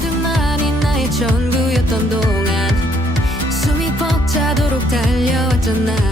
모든만이 나의 전부였던 동안 숨이 벅차도록 달려왔잖아